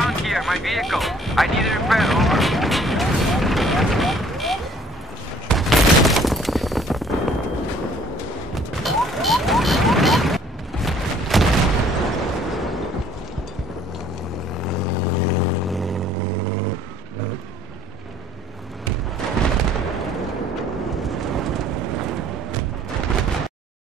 down here, my vehicle. I need a repair, over.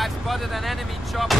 I spotted an enemy chopper.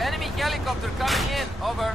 Enemy helicopter coming in, over.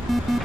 Mm-hmm.